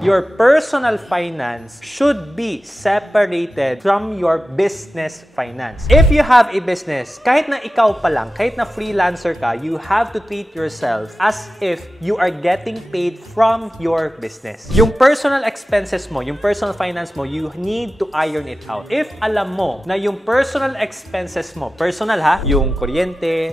Your personal finance should be separated from your business finance. If you have a business, kahit na ikaw pa lang, kahit na freelancer ka, you have to treat yourself as if you are getting paid from your business. Yung personal expenses mo, yung personal finance mo, you need to iron it out. If alam mo na yung personal expenses mo, personal ha, yung kuryente,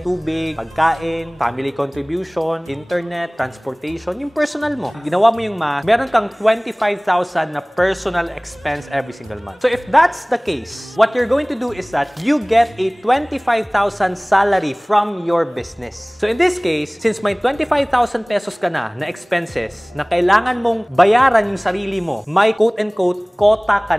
tubig, pagkain, family contribution, internet, transportation, yung personal mo. Ginawa mo yung math, meron kang 25,000 na personal expense every single month. So if that's the case, what you're going to do is that you get a 25,000 salary from your business. So in this case, since may 25,000 pesos ka na na expenses na kailangan mong bayaran yung sarili mo, may quote-unquote quota ka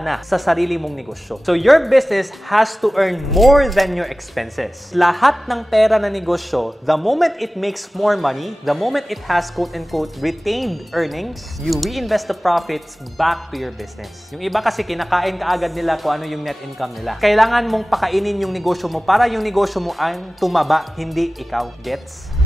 na sa sarili mong negosyo. So your business has to earn more than your expenses. Lahat ng pera na negosyo, the moment it makes more money, the moment it has quote-unquote retained earnings, you reinvest the profits back to your business. Yung iba kasi kinakain kaagad nila kung ano yung net income nila. Kailangan mong pakainin yung negosyo mo para yung negosyo mo ang tumaba, hindi ikaw. Gets?